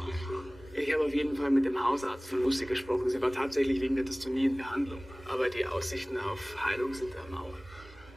Ich habe auf jeden Fall mit dem Hausarzt von Lucy gesprochen. Sie war tatsächlich wegen der Dystonie in Behandlung. Aber die Aussichten auf Heilung sind am Mauer.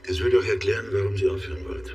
Das würde auch erklären, warum sie aufhören wollte.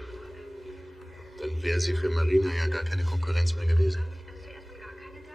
Dann wäre sie für Marina ja gar keine Konkurrenz mehr gewesen.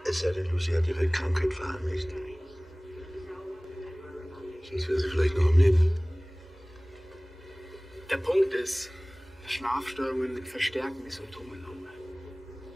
Es sei denn, Lucy hat ihre Krankheit verheimlicht. Sonst wäre sie vielleicht noch am Leben. Der Punkt ist, Schlafstörungen verstärken die Symptome noch.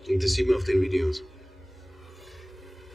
Und das sieht man auf den Videos.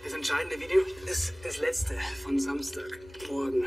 Das entscheidende Video ist das letzte von Samstagmorgen.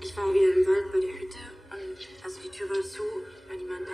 Ich war wieder im Wald bei der Hütte und also die Tür war zu, war niemand da.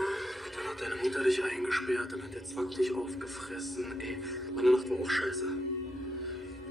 Dann hat deine Mutter dich eingesperrt, dann hat der Zwack dich aufgefressen. Ey, meine Nacht war auch scheiße.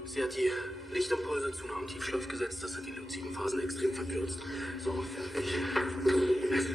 Sie hat die Lichtimpulse zu nah am Tiefschlaf gesetzt, das hat die luziden Phasen extrem verkürzt. So, fertig.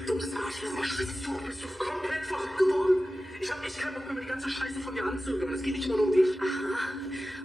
Dummes Arschloch. Ich bin so, bist du komplett verrückt geworden. Ich hab echt keinen Bock mehr, mir die ganze Scheiße von dir anzuhören. Es geht nicht nur um dich. Aha.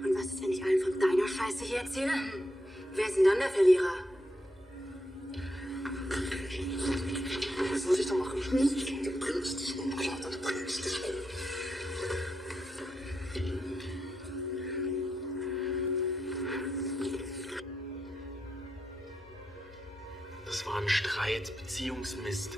Und was ist, wenn ich allen von deiner Scheiße hier erzähle? Hm. Wer ist denn dann der Verlierer? Was muss ich da machen? Du bringst dich um, klar, du bringst dich um. Ein Streit, Beziehungsmist.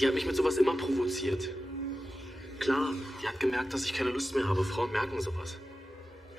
Die hat mich mit sowas immer provoziert. Klar, die hat gemerkt, dass ich keine Lust mehr habe. Frauen merken sowas.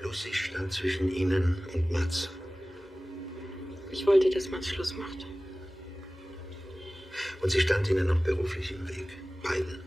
Lucy stand zwischen ihnen und Mats. Ich wollte, dass man Schluss macht. Und sie stand Ihnen noch beruflich im Weg. Beiden.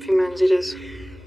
Wie meinen Sie das?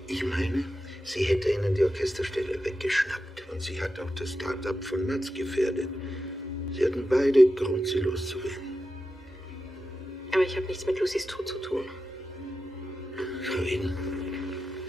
Ich meine, sie hätte Ihnen die Orchesterstelle weggeschnappt. Und sie hat auch das Start-up von Merz gefährdet. Sie hatten beide Grund, sie loszuwerden. Aber ich habe nichts mit Lucys Tod zu tun. Frau Eden,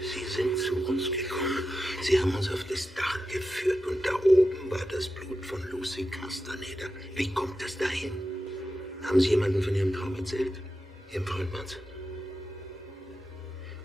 Sie sind zu uns gekommen. Sie haben uns auf das Dach geführt und da oben war das Blut von Lucy Castaneda. Wie kommt das dahin? Haben Sie jemandem von Ihrem Traum erzählt? Ihrem Freund Mats?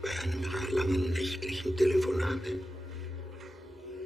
Bei einem Ihrer langen nächtlichen Telefonate?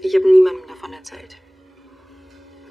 Ich habe niemandem davon erzählt.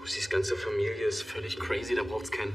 Lucys ganze Familie ist völlig crazy. Da braucht es keinen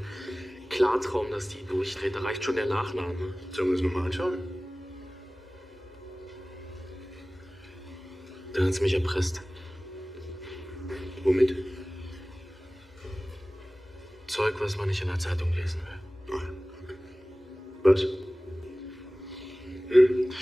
Klartraum, dass die durchdreht. Da reicht schon der Nachname. Sollen wir es nochmal anschauen? Dann hat sie mich erpresst. Womit? Zeug, was man nicht in der Zeitung lesen will. Was? Hm?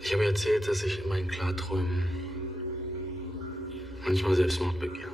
Ich habe erzählt, dass ich in meinen Klarträumen manchmal Selbstmord begehe.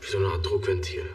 Wie so eine Art Druckventil.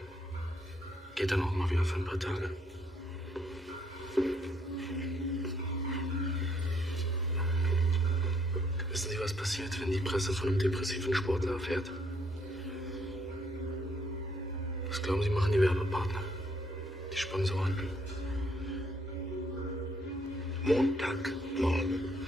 Geht dann auch mal wieder für ein paar Tage. Wissen Sie, was passiert, wenn die Presse von einem depressiven Sportler erfährt? Was glauben Sie, machen die Werbepartner? Die Sponsoren? Montagmorgen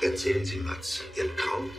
erzählen Sie Mats Ihren Traum.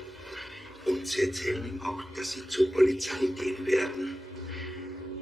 Und Sie erzählen ihm auch, dass Sie zur Polizei gehen werden.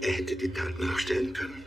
Er hätte die Tat nachstellen können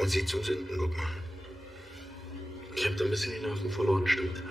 und Sie zum Sündenbock machen. Ich habe da ein bisschen die Nerven verloren, stimmt.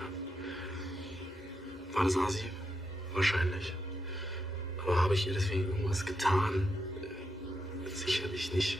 War das Asi? Wahrscheinlich. Aber habe ich ihr deswegen irgendwas getan? Sicherlich nicht.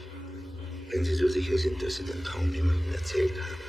Wenn Sie so sicher sind, dass Sie den Traum niemandem erzählt haben,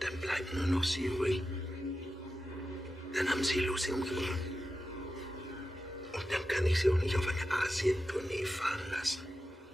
dann bleibt nur noch Sie übrig. Dann haben Sie Lucy umgebracht. Und dann kann ich Sie auch nicht auf eine Asien-Tournee fahren lassen.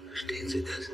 Verstehen Sie das?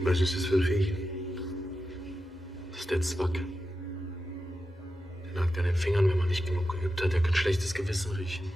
Was ist das für ein Viech? Das ist der Zwack. Der nagt an den Fingern, wenn man nicht genug geübt hat. Der kann schlechtes Gewissen riechen.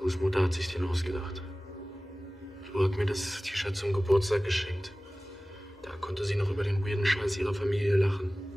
Louis Mutter hat sich den ausgedacht. Lou hat mir das T-Shirt zum Geburtstag geschenkt. Da konnte sie noch über den weirden Scheiß ihrer Familie lachen.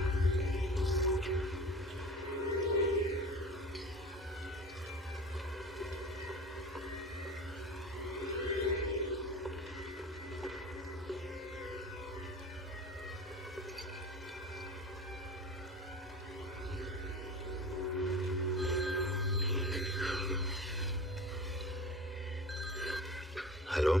Hallo?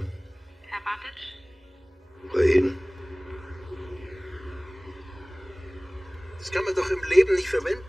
Herr Babic? Bei Das kann man doch im Leben nicht verwenden.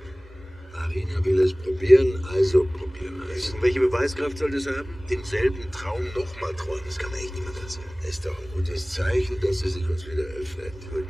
Marina will es probieren, also probieren wir es. Und welche Beweiskraft soll das haben? Denselben Traum nochmal träumen, das kann man echt niemand erzählen. Ist doch ein gutes Zeichen, dass sie sich uns wieder öffnet. Gut.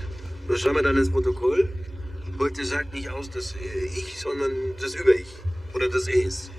Was schreiben wir dann ins Protokoll? Heute sagt nicht aus, dass äh, ich, sondern das Über-Ich. Oder das Es.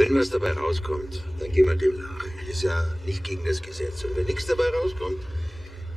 Wenn was dabei rauskommt, dann gehen wir dem nach. Ist ja nicht gegen das Gesetz. Und wenn nichts dabei rauskommt,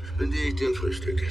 spendiere ich dir ein Frühstück.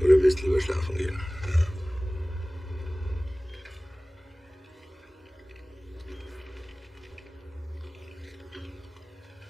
Oder willst lieber schlafen gehen?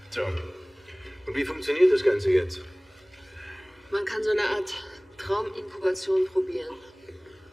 So. Und wie funktioniert das Ganze jetzt? Man kann so eine Art Trauminkubation probieren.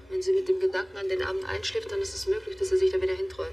Wenn sie mit dem Gedanken an den Abend einschläft, dann ist es möglich, dass er sich da wieder hinträumt.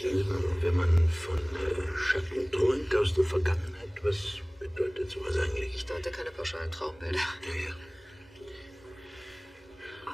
Mal, wenn man von äh, Schatten träumt aus der Vergangenheit, was bedeutet sowas eigentlich? Ich deute keine pauschalen Traumbilder.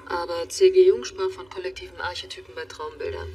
Aber C.G. Jung sprach von kollektiven Archetypen bei Traumbildern.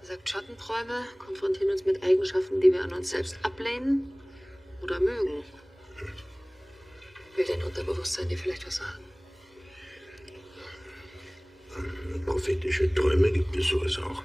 Er sagt, Schattenträume konfrontieren uns mit Eigenschaften, die wir an uns selbst ablehnen oder mögen. Will dein Unterbewusstsein dir vielleicht was sagen? Prophetische Träume gibt es sowas auch.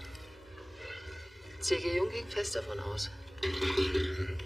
C.G. Jung ging fest davon aus.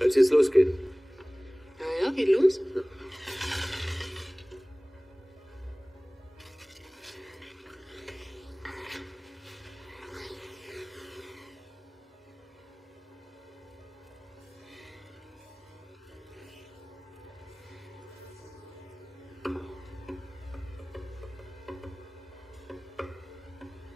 Als es jetzt losgeht. Ja, ja, geht los.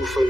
Dann hast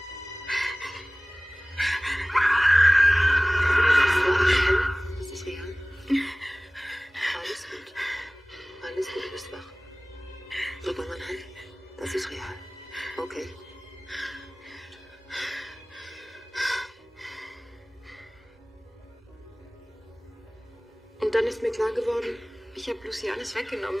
ich habe Lucy alles weggenommen.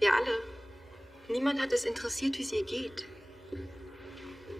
Wir alle. Niemand hat es interessiert, wie es ihr geht.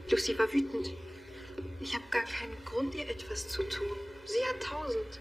Lucy war wütend. Ich habe gar keinen Grund, ihr etwas zu tun. Sie hat tausend.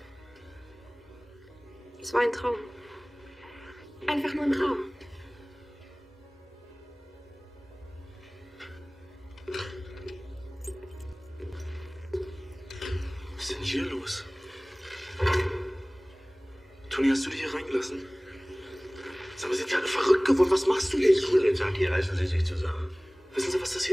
Es war ein Traum.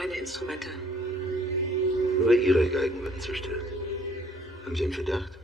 Meine Instrumente. Nur Ihre Geigen werden zerstört. Haben Sie einen Verdacht?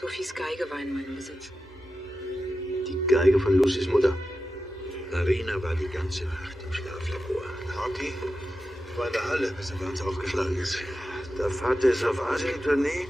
Sophies Geige war in meinem Besitz. Die Geige von Lucys Mutter. Marina war die ganze Nacht im Schlaflabor. Hauki war in der Halle, bis er bei uns aufgeschlagen ist. Der Vater ist auf Asien-Tournee.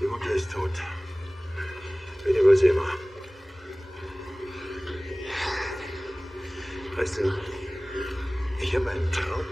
Die Mutter ist tot. Bin übersehbar. Weißt du, ich habe einen Traum.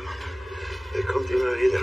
Der kommt immer wieder.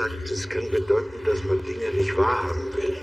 Dr. Deer sagt, das kann bedeuten, dass man Dinge nicht wahrhaben will.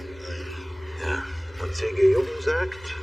Ja, und C.G. Jung sagt,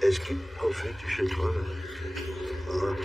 es gibt prophetische Träume. Ja.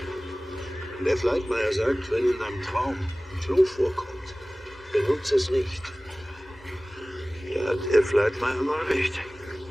Und F. Leitmeier sagt, wenn in deinem Traum ein Klo vorkommt, benutze es nicht. Da hat F. Leitmeier mal recht.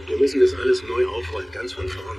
Wir müssen das alles neu aufrollen, ganz von vorn.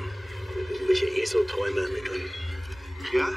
Irgendwelche ESO-Träume ermitteln. Ja?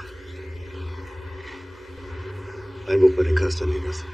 Einbruch bei den Castaneders.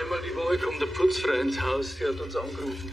Einmal die Woche kommt der Putzfrau ins Haus, die hat uns angerufen.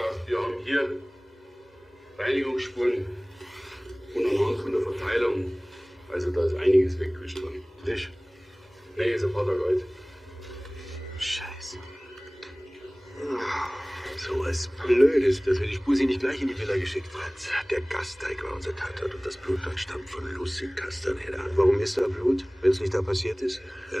Von Lucy Castaneda. Warum ist da Blut, wenn es nicht da passiert ist? Ja.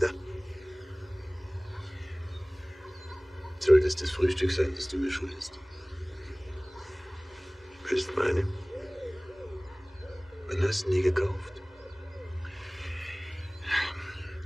Da. Sollte es das Frühstück sein, das du mir schuldest? Bist meine. Wann hast die gekauft?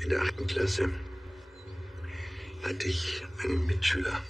In der achten Klasse hatte ich einen Mitschüler,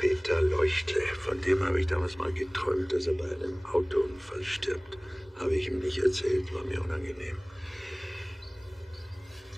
Peter Leuchtle. Von dem habe ich damals mal geträumt, dass er bei einem Autounfall stirbt. Habe ich ihm nicht erzählt, war mir unangenehm.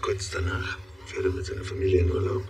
Kurz danach fährt er mit seiner Familie in Urlaub.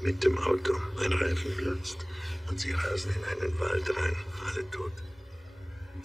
Mit dem Auto. Ein Reifen platzt und sie rasen in einen Wald rein. Alle tot.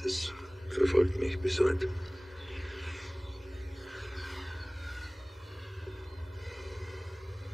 Das verfolgt mich bis heute.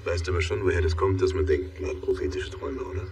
Weißt aber schon, woher das kommt, dass man denkt, man hat prophetische Träume, oder?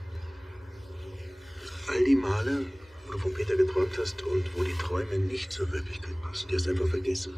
All die Male, wo du von Peter geträumt hast und wo die Träume nicht zur Wirklichkeit passen, die hast du einfach vergessen.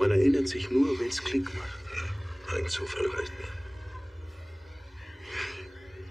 Man erinnert sich nur, wenn es Klick macht. Ein Zufall reicht mir.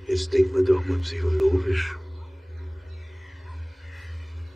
Jetzt denkt man doch mal psychologisch.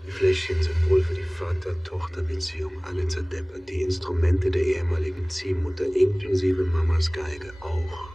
Die Fläschchen sind wohl für die Vater-Tochter-Beziehung alle zerdeppert. Die Instrumente der ehemaligen Ziehmutter inklusive Mamas Geige auch.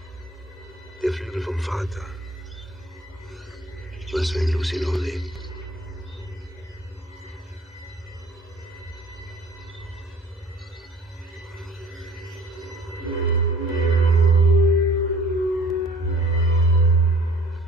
Der Flügel vom Vater. Was, wenn Lucy noch lebt?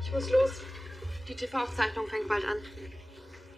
Ich muss los. Die TV-Aufzeichnung fängt bald an.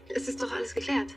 Es ist doch alles geklärt.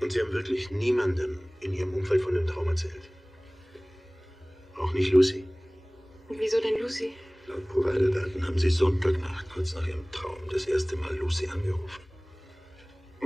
Und Sie haben wirklich niemandem in Ihrem Umfeld von dem Traum erzählt? Auch nicht Lucy? Und wieso denn Lucy? Laut Provider-Daten haben Sie Sonntagnacht, kurz nach Ihrem Traum, das erste Mal Lucy angerufen.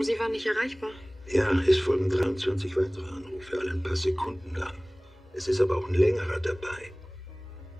Sie war nicht erreichbar. Ja, es folgen 23 weitere Anrufe, alle ein paar Sekunden lang. Es ist aber auch ein längerer dabei.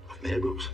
Auf Mailbox.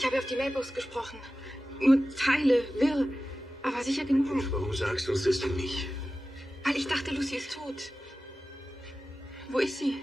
Ich habe auf die Mailbox gesprochen. Nur Teile, wirr, aber sicher genug. Warum sagst du uns das denn nicht? Weil ich dachte, Lucy ist tot. Wo ist sie?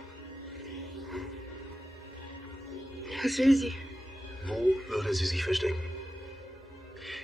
Was will sie? Wo würde sie sich verstecken?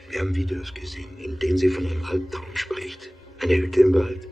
Wir haben Videos gesehen, in denen sie von einem Albtraum spricht. Eine Hütte im Wald.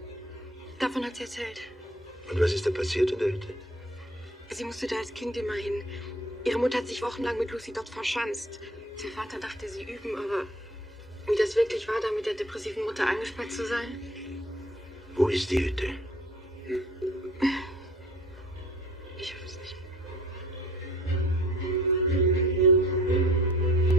Davon hat sie erzählt. Und was ist da passiert in der Hütte? Sie musste da als Kind immer hin. Ihre Mutter hat sich wochenlang mit Lucy dort verschanzt. Ihr Vater dachte, sie üben, aber wie das wirklich war, da mit der depressiven Mutter eingesperrt zu sein? Wo ist die Hütte? Ich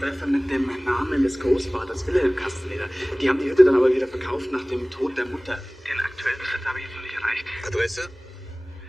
Grundbuchamtreffer mit dem Namen des Großvaters Wilhelm Kastenleder. Die haben die Hütte dann aber wieder verkauft nach dem Tod der Mutter. Den aktuellen Besitzer habe ich jetzt noch nicht erreicht. Adresse?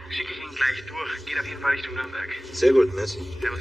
Schicke ich Ihnen gleich durch. Geht auf jeden Fall Richtung Nürnberg. Sehr gut, merci. Servus.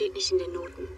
Steht nicht in den Noten,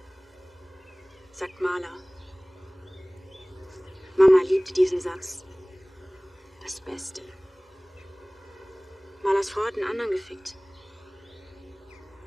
sagt Mahler. Mama liebte diesen Satz. Das Beste. Mahlers Frau hat einen anderen gefickt.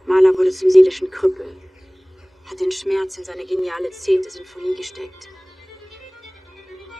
Mahler wurde zum seelischen Krüppel, hat den Schmerz in seine geniale zehnte Sinfonie gesteckt.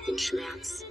Den Schmerz.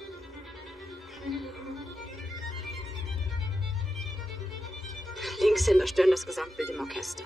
Linkshänder stören das Gesamtbild im Orchester.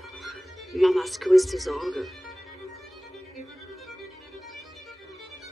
Mamas größte Sorge.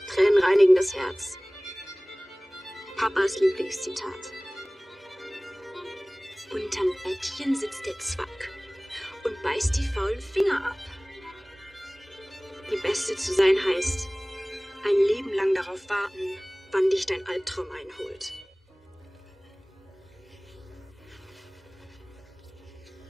Tränen reinigen das Herz. Papas Lieblingszitat. Unterm Bettchen sitzt der Zwack und beißt die faulen Finger ab. Die Beste zu sein heißt, ein Leben lang darauf warten, wann dich dein Albtraum einholt.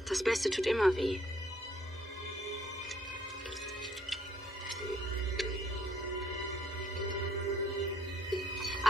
Das Beste tut immer weh.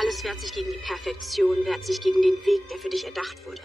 Alles wehrt sich gegen die Perfektion, wehrt sich gegen den Weg, der für dich erdacht wurde.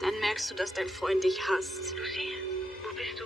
Dann merkst du, dass dein Freund dich hasst. Lucy, wo bist du?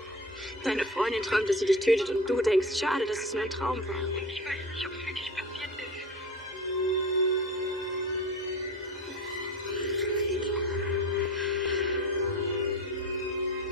Deine Freundin träumt, dass sie dich tötet und du denkst, schade, dass es nur ein Traum war. Ich weiß nicht, ob es wirklich passiert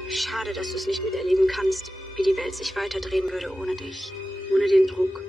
ist. Schade, dass du es nicht miterleben kannst, wie die Welt sich weiterdrehen würde ohne dich. Ohne den Druck.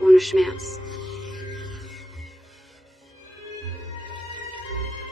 Ohne Schmerz.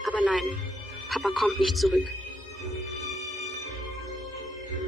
Aber nein, Papa kommt nicht zurück.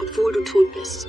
Obwohl du tot bist.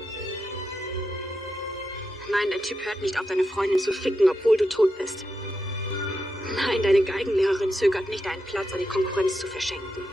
Nein, der Typ hört nicht auf, deine Freundin zu ficken, obwohl du tot bist. Nein, deine Geigenlehrerin zögert nicht, einen Platz an die Konkurrenz zu verschenken.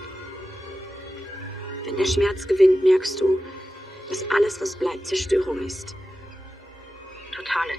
Wenn der Schmerz gewinnt, merkst du, dass alles, was bleibt, Zerstörung ist.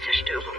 Tischdürfen.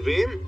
Von wem?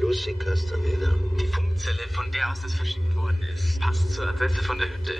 Lucy Castaneda. Die Funkzelle, von der aus das verschickt worden ist, passt zur Adresse von der Hütte.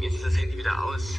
Jetzt ist das Handy wieder aus.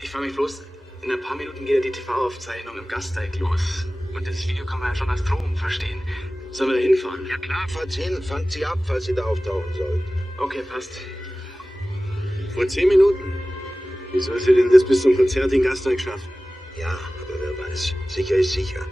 Ich frage mich bloß, in ein paar Minuten geht ja die TV-Aufzeichnung im Gasteig los. Und das Video kann man ja schon als Drohung verstehen. Sollen wir da hinfahren? Ja klar, fahrt's hin, fangt sie ab, falls sie da auftauchen sollt. Okay, passt. Vor zehn Minuten. Wie soll sie denn das bis zum Konzert in Gasteig schaffen? Ja, aber wer weiß. Sicher ist sicher.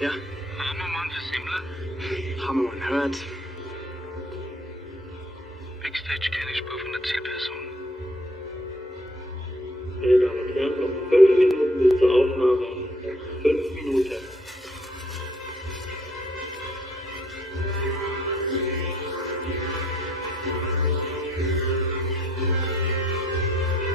Ja? Hammermann für Simmler? Hammermann hört.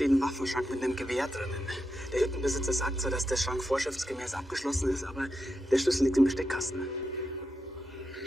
Steht ein Waffenschrank mit einem Gewehr drinnen. Der Hüttenbesitzer sagt zwar, dass der Schrank vorschriftsgemäß abgeschlossen ist, aber der Schlüssel liegt im Besteckkasten.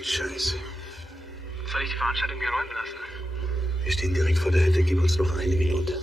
Scheiße. Soll ich die Veranstaltung hier räumen lassen? Wir stehen direkt vor der Hütte. Gib uns noch eine Minute.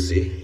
See.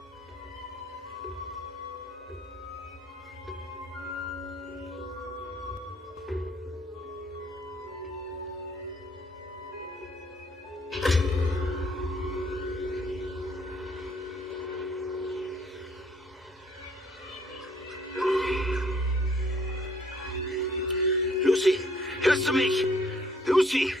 Lucy!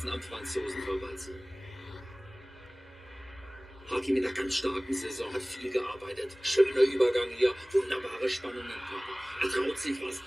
Grenzen am Franzosen verweisen. Haki mit einer ganz starken Saison, hat viel gearbeitet. Schöner Übergang hier, wunderbare Spannungen. im Körper. Er traut sich was,